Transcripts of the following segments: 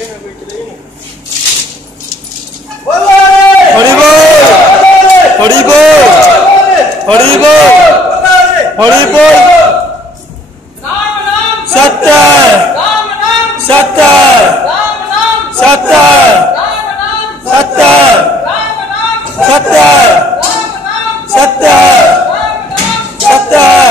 हरि बोल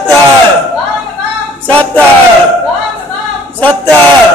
है है नाम सत्य। है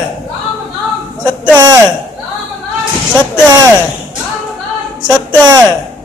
राम नाम सत्य। है राम नाम